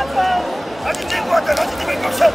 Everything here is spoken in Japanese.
Они не года, они не года.